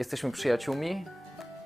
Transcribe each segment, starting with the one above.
Jesteśmy przyjaciółmi,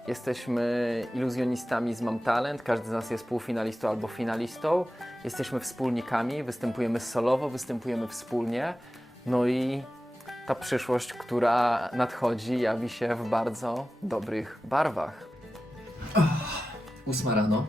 jesteśmy iluzjonistami z Mam Talent, każdy z nas jest półfinalistą albo finalistą. Jesteśmy wspólnikami, występujemy solowo, występujemy wspólnie. No i ta przyszłość, która nadchodzi, jawi się w bardzo dobrych barwach. Ósma rano.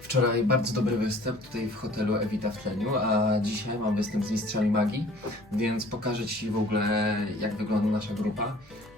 Wczoraj bardzo dobry występ tutaj w hotelu Evita w Tleniu, a dzisiaj mam występ z Mistrzami Magii, więc pokażę Ci w ogóle jak wygląda nasza grupa,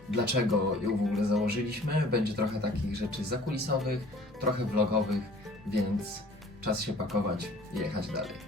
dlaczego ją w ogóle założyliśmy. Będzie trochę takich rzeczy zakulisowych, trochę vlogowych, więc czas się pakować i jechać dalej.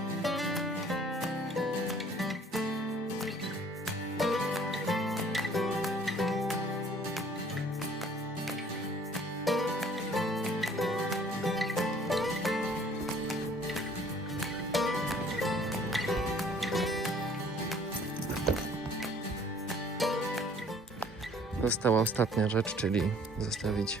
Została ostatnia rzecz, czyli zostawić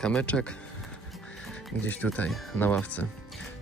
kamyczek gdzieś tutaj na ławce.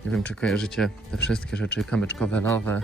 Nie wiem, czy kojarzycie te wszystkie rzeczy kamyczkowe, nowe,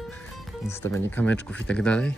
zostawianie kamyczków i tak dalej,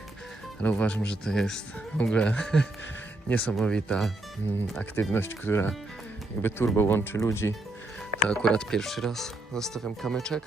ale uważam, że to jest w ogóle niesamowita mm, aktywność, która jakby turbo łączy ludzi. To akurat pierwszy raz zostawiam kamyczek.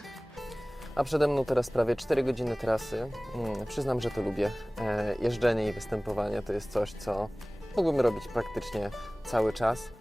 A przede mną teraz prawie 4 godziny trasy. Mm, przyznam, że to lubię. E, jeżdżenie i występowanie to jest coś, co mógłbym robić praktycznie cały czas.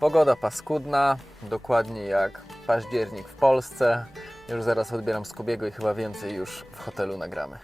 Pogoda paskudna, dokładnie jak październik w Polsce. Już zaraz odbieram Skubiego i chyba więcej już w hotelu nagramy.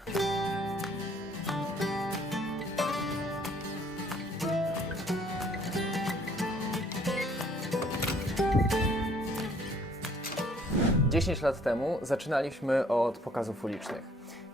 Dziesięć lat temu zaczynaliśmy od pokazów ulicznych.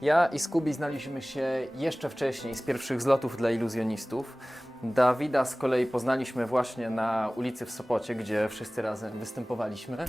Ja i Skubi znaliśmy się jeszcze wcześniej z pierwszych zlotów dla iluzjonistów. Dawida z kolei poznaliśmy właśnie na ulicy w Sopocie, gdzie wszyscy razem występowaliśmy.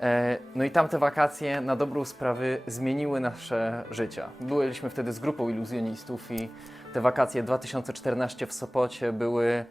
E, No i tamte wakacje na dobrą sprawę zmieniły nasze życia. Byliśmy wtedy z grupą iluzjonistów i te wakacje 2014 w Sopocie były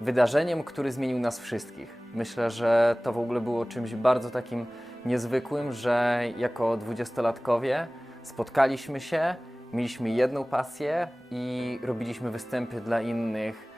wydarzeniem, który zmienił nas wszystkich. Myślę, że to w ogóle było czymś bardzo takim niezwykłym, że jako dwudziestolatkowie spotkaliśmy się, mieliśmy jedną pasję i robiliśmy występy dla innych,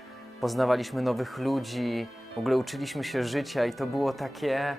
poznawaliśmy nowych ludzi, w ogóle uczyliśmy się życia i to było takie,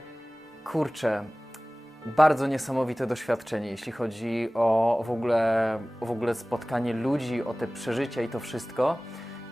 kurczę, bardzo niesamowite doświadczenie, jeśli chodzi o w ogóle, o w ogóle spotkanie ludzi, o te przeżycia i to wszystko.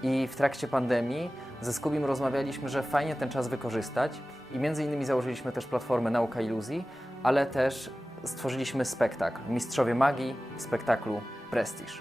I w trakcie pandemii ze Skubim rozmawialiśmy, że fajnie ten czas wykorzystać i między innymi założyliśmy też platformę Nauka Iluzji, ale też stworzyliśmy spektakl Mistrzowie Magii w spektaklu Prestige.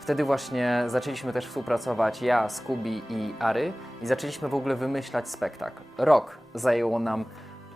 Wtedy właśnie zaczęliśmy też współpracować ja, Skubi i Ary i zaczęliśmy w ogóle wymyślać spektakl. Rok zajęło nam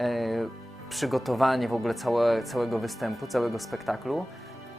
e, przygotowanie w ogóle całe, całego występu, całego spektaklu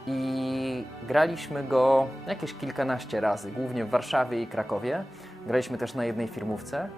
i graliśmy go jakieś kilkanaście razy, głównie w Warszawie i Krakowie. Graliśmy też na jednej firmówce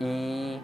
i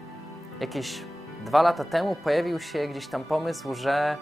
jakieś dwa lata temu pojawił się gdzieś tam pomysł, że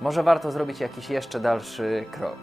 może warto zrobić jakiś jeszcze dalszy krok.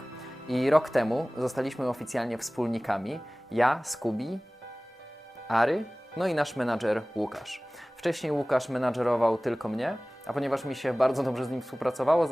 I rok temu zostaliśmy oficjalnie wspólnikami. Ja, Skubi, Ary, no i nasz menadżer Łukasz. Wcześniej Łukasz menadżerował tylko mnie, a ponieważ mi się bardzo dobrze z nim współpracowało,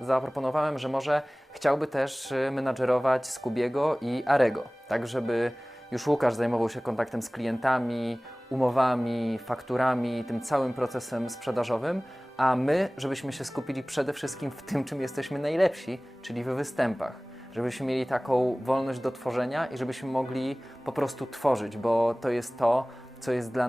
zaproponowałem, że może chciałby też y, menadżerować Skubiego i Arego, tak żeby już Łukasz zajmował się kontaktem z klientami, umowami, fakturami, tym całym procesem sprzedażowym, a my, żebyśmy się skupili przede wszystkim w tym, czym jesteśmy najlepsi, czyli w występach żebyśmy mieli taką wolność do tworzenia i żebyśmy mogli po prostu tworzyć, bo to jest to, co jest dla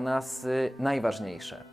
nas y, najważniejsze.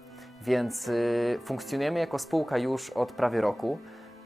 Więc y, funkcjonujemy jako spółka już od prawie roku.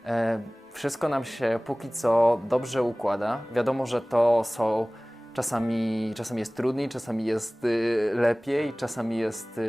E, wszystko nam się póki co dobrze układa. Wiadomo, że to są czasami, czasami jest trudniej, czasami jest y, lepiej, czasami jest,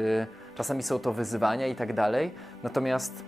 czasami są to wyzwania i tak dalej. Natomiast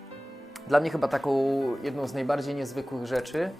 dla mnie chyba taką jedną z najbardziej niezwykłych rzeczy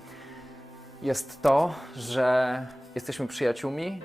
jest to, że jesteśmy przyjaciółmi,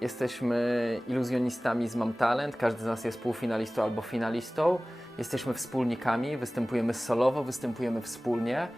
jesteśmy iluzjonistami z Mam Talent, każdy z nas jest półfinalistą albo finalistą, jesteśmy wspólnikami, występujemy solowo, występujemy wspólnie,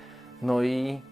no i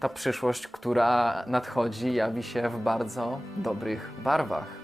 ta przyszłość, która nadchodzi, jawi się w bardzo dobrych barwach.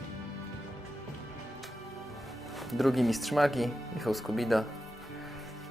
Drugi mistrz magii, Michał Skubida.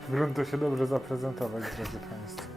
Grunt to się dobrze zaprezentować, drodzy Państwo.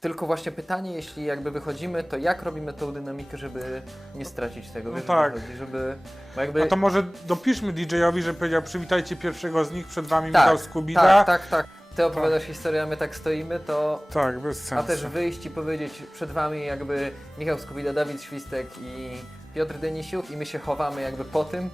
Tylko właśnie pytanie, jeśli jakby wychodzimy, to jak robimy tą dynamikę, żeby nie stracić tego, No wiesz, tak. o co chodzi, żeby... Bo jakby... A to może dopiszmy DJ-owi, że powiedział przywitajcie pierwszego z nich, przed wami tak, Michał Skubida. tak, tak, tak. Ty opowiadasz historię, a my tak stoimy, to... Tak, bez sensu. A też wyjść i powiedzieć przed wami jakby Michał Skubida, Dawid Świstek i Piotr Denisiuk i my się chowamy jakby po tym,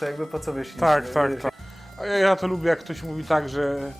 to jakby po co wyszliśmy? Tak, tak, tak. A ja, ja to lubię, jak ktoś mówi tak, że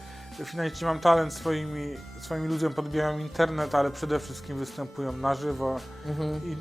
finaliści mam talent, swoimi, swoimi ludziom podbijają internet, ale przede wszystkim występują na żywo Mhm. i,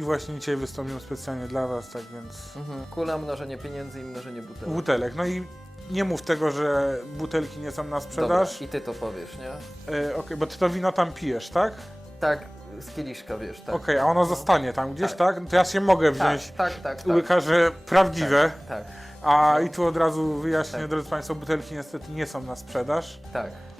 i właśnie dzisiaj wystąpią specjalnie dla was, tak więc... Mhm. Kula, mnożenie pieniędzy i mnożenie butelek. Butelek. No i nie mów tego, że butelki nie są na sprzedaż. Dobra, I ty to powiesz, nie? E, Okej, bo ty to wino tam pijesz, tak? Tak, z kieliszka, wiesz, tak. Okej, a ono zostanie tam gdzieś, tak? Tak. To ja się mogę tak, wziąć tak, tak, tak. łyka, że prawdziwe. Tak, A No. i tu od razu wyjaśnię, Tak. drodzy Państwo, butelki niestety nie są na sprzedaż. tak.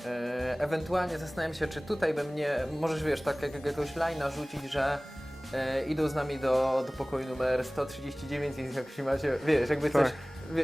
E, ewentualnie zastanawiam się, czy tutaj bym nie, możesz wiesz, tak jak, jakiegoś lajna rzucić, że e, idą z nami do, do pokoju numer 139 i jak się macie, wiesz, jakby Tak. coś, wie,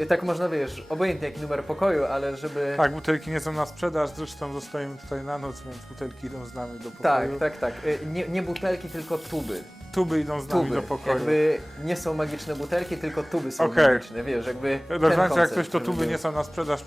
tak można, wiesz, obojętnie jaki numer pokoju, ale żeby... Tak, butelki nie są na sprzedaż, zresztą zostajemy tutaj na noc, więc butelki idą z nami do tak, pokoju. tak, tak. E, nie, nie butelki, tylko tuby. Tuby idą z nami Tuby. do pokoju. Jakby nie są magiczne butelki, tylko tuby są Okej. magiczne, wiesz, jakby Dobrze, jak coś to tuby nie są na sprzedaż.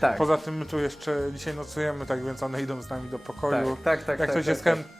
Tak, Poza tym my tu jeszcze dzisiaj nocujemy, tak więc one idą z nami do pokoju. tak, tak, tak. jak tak, ktoś tak, jest tak. chętny.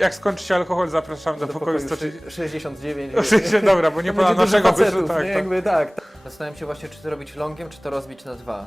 Jak, skończy się alkohol, zapraszam do, pokoju 130. szy- 69. Oczywiście, dobra, bo nie pana naszego facetów, wyszło, tak, nie? tak. Jakby tak. tak. Zastanawiam się właśnie, czy to robić longiem, czy to rozbić na dwa.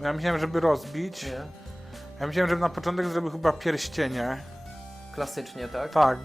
Ja myślałem, żeby rozbić. Nie? Ja myślałem, żeby na początek zrobił chyba pierścienie. Klasycznie, tak? Tak,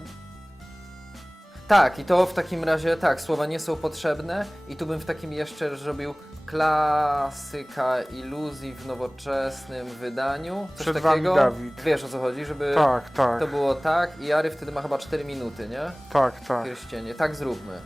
Tak, i to w takim razie, tak, słowa nie są potrzebne i tu bym w takim jeszcze zrobił klasyka iluzji w nowoczesnym wydaniu. Coś Przed takiego. Dawid. Wiesz o co chodzi, żeby tak, tak, to było tak i Jary wtedy ma chyba 4 minuty, nie? tak, tak. Pierścienie. Tak zróbmy.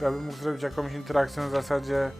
Ja bym mógł zrobić jakąś interakcję na zasadzie,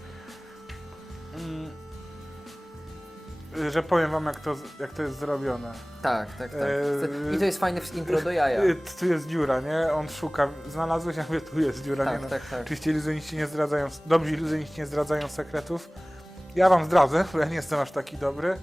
mm, że powiem wam jak to, jak to jest zrobione. Tak, tak, tak. Eee, I to jest fajne w intro do jaja. Y, Tu jest dziura, nie? On szuka, znalazłeś, ja mówię, tu jest dziura, nie? Tak, No. tak, tak. Oczywiście nie zdradzają, dobrzy iluzjoniści nie zdradzają sekretów. Ja wam zdradzę, bo ja nie jestem aż taki dobry.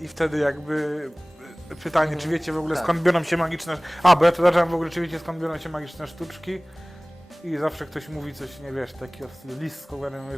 I wtedy jakby y, pytanie, Mhm. czy wiecie w ogóle Tak. skąd biorą się magiczne... A, bo ja to zacząłem w ogóle, czy wiecie skąd biorą się magiczne sztuczki? I zawsze ktoś mówi coś, nie wiesz, takiego w stylu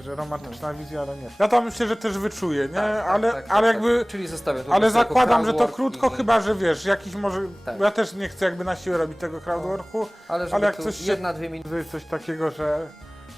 że romantyczna wizja, ale nie. Ja to myślę, że też wyczuję, nie? Tak, tak, ale tak, tak, ale tak. jakby... Czyli zostawię to Ale zakładam, że to krótko, i- chyba że wiesz, jakiś może. Tak. Ja też nie chcę jakby na siłę robić tego crowdworku. Ale żeby ale jak coś jedna, dwie minuty. To jest coś takiego, że,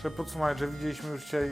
że podsumować, że widzieliśmy już dzisiaj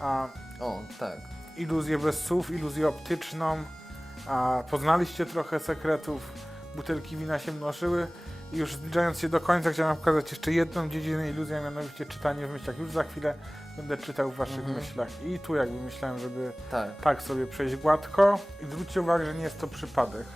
a, O, tak. iluzję bez słów, iluzję optyczną, a poznaliście trochę sekretów, butelki wina się mnożyły. I już zbliżając się do końca chciałem pokazać jeszcze jedną dziedzinę iluzji, a mianowicie czytanie w myślach. Już za chwilę będę czytał w waszych Mhm. myślach. I tu jakby myślałem, żeby Tak. tak sobie przejść gładko. I zwróćcie uwagę, że nie jest to przypadek.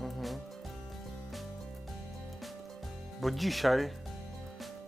Mhm. Bo dzisiaj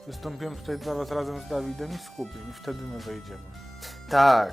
wystąpiłem tutaj dla Was razem z Dawidem i z Kubiem i wtedy my wejdziemy. Tak.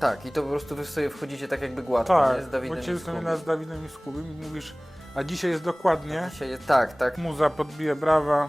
Tak, i to po prostu wy sobie wchodzicie tak jakby gładko, nie? Tak, Z Dawidem i Kubą. raz z Dawidem i z Kubiem i mówisz, a dzisiaj jest dokładnie, Dzisiaj jest, tak, tak. muza podbije brawa,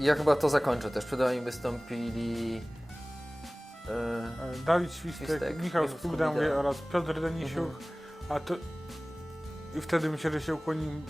ja chyba to zakończę też. Przed nami wystąpili... Yy, Dawid Świstek, Świstek, Michał Michał Skubida Skubida. mówię, oraz Piotr Denisiuk, Mhm. a to... I wtedy myślę, że się ukłonimy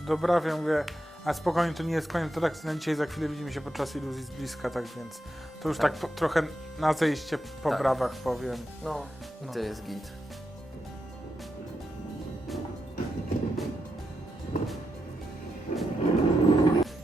do braw, ja mówię, a spokojnie, to nie jest koniec redakcji na dzisiaj, za chwilę widzimy się podczas iluzji z bliska, tak więc to już tak, Tak. po, trochę na zejście po Tak. brawach powiem. no, i No. to jest git.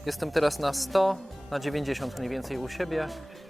Jestem teraz na 100, na 90 mniej więcej u siebie.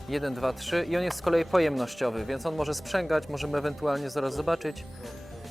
1, 2, 3 i on jest z kolei pojemnościowy, więc on może sprzęgać, możemy ewentualnie zaraz zobaczyć.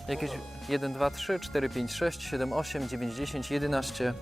Jakieś 1, 2, 3, 4, 5, 6, 7, 8, 9, 10, 11,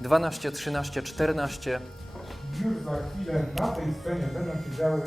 12, 13, 14. Już za chwilę na tej scenie będą się działy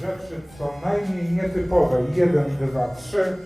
rzeczy co najmniej nietypowe. Jeden, dwa, trzy.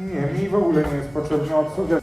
Nie, mi w ogóle nie jest potrzebny obsługa.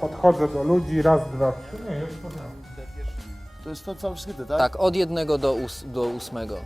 Podchodzę do ludzi, raz, dwa, trzy. Nie, w porządku. To jest to całe skryte, tak? Tak, od jednego do, ós do ósmego.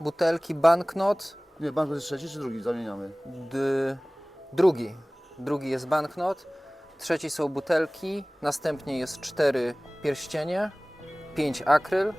Butelki, banknot, Nie, bank jest trzeci czy drugi? Zamieniamy. d drugi. Drugi jest banknot, trzeci są butelki, następnie jest cztery pierścienie, pięć akryl,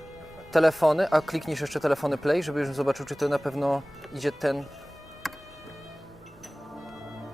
telefony, a klikniesz jeszcze telefony play, żeby już zobaczył, czy to na pewno idzie ten.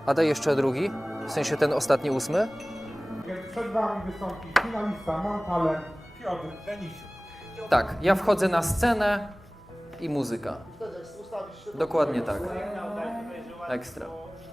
A daj jeszcze drugi? W sensie ten ostatni ósmy? Przed Wami wystąpi finalista Mam Talent Piotr Denisiuk. Tak, ja wchodzę na scenę i muzyka. Dokładnie tak. Ekstra.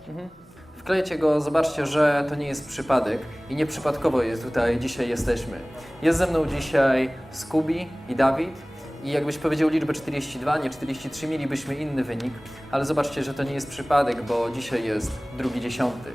Mhm. Wklejcie go, zobaczcie, że to nie jest przypadek i nieprzypadkowo jest tutaj, dzisiaj jesteśmy. Jest ze mną dzisiaj Skubi i Dawid i jakbyś powiedział liczbę 42, nie 43, mielibyśmy inny wynik, ale zobaczcie, że to nie jest przypadek, bo dzisiaj jest drugi dziesiąty.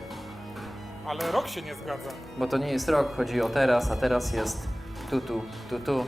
Ale rok się nie zgadza. Bo to nie jest rok, chodzi o teraz, a teraz jest tu, tu, tu, tu.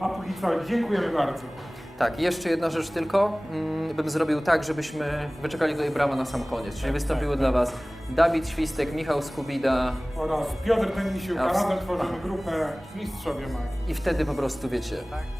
A póki co, dziękujemy bardzo. Tak, jeszcze jedna rzecz tylko. Mm, bym zrobił tak, żebyśmy wyczekali tutaj brawa na sam koniec. Czyli wystąpiły dla Was Dawid Świstek, Michał Skubida Oraz Piotr Denisiuk, a razem tworzymy grupę Mistrzowie Magii. i wtedy po prostu wiecie,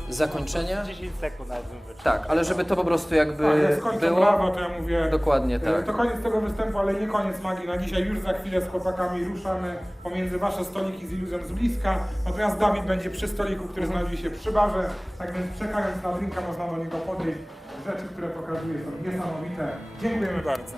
zakończenie. 10 sekund nawet bym. Tak, ale żeby to po prostu Tak, jak jakby skończę było. brawo, to ja mówię... Dokładnie e, tak. To koniec tego występu, ale nie koniec magii. Na dzisiaj już za chwilę z chłopakami ruszamy pomiędzy wasze stoliki z iluzją z bliska. Natomiast Dawid będzie przy stoliku, który znajduje się przy barze. Tak więc czekając na drinka można do niego podejść. Rzeczy, które pokazuje są niesamowite. Dziękujemy bardzo.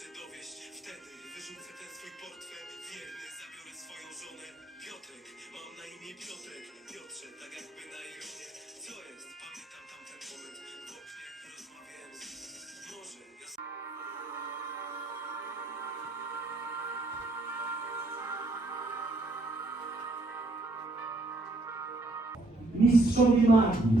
Mistrzowie magii,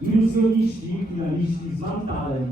iluzjoniści, finaliści z Mam Talent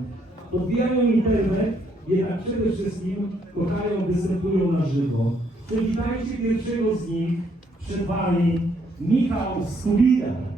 odbijają internet, jednak przede wszystkim kochają, występują na żywo. Przywitajcie pierwszego z nich, przed Wami Michał Skubida.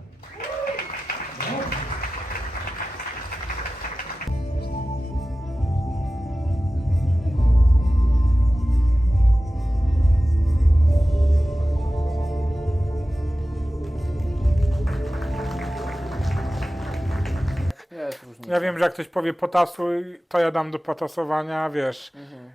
Jest różnica. Ja wiem, że jak ktoś powie potasuj, to ja dam do potasowania, wiesz.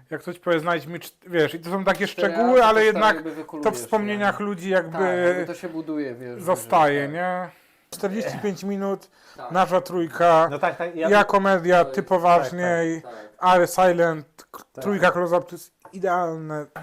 Jak ktoś powie znajdź mi, czt- wiesz, i to są takie Cztery szczegóły, ale jednak to w wspomnieniach nie? ludzi jakby Tak, jakby to się buduje, wiesz. zostaje, że- tak. nie? 45 minut, Tak. nasza trójka, No tak, tak. ja, komedia, To ty jest- poważniej, Tak. ale silent, k- trójka close-up to jest idealne.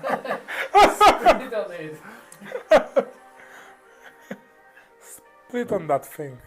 Split on that thing.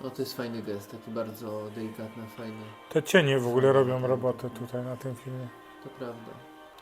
No to jest fajny gest, taki bardzo delikatny, fajny. Te cienie w ogóle robią robotę tutaj na tym filmie. To prawda.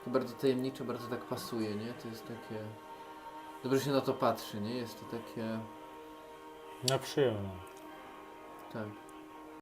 To bardzo tajemnicze, bardzo tak pasuje, nie? To jest takie... Dobrze się na to patrzy, nie? Jest to takie... No przyjemno. Tak.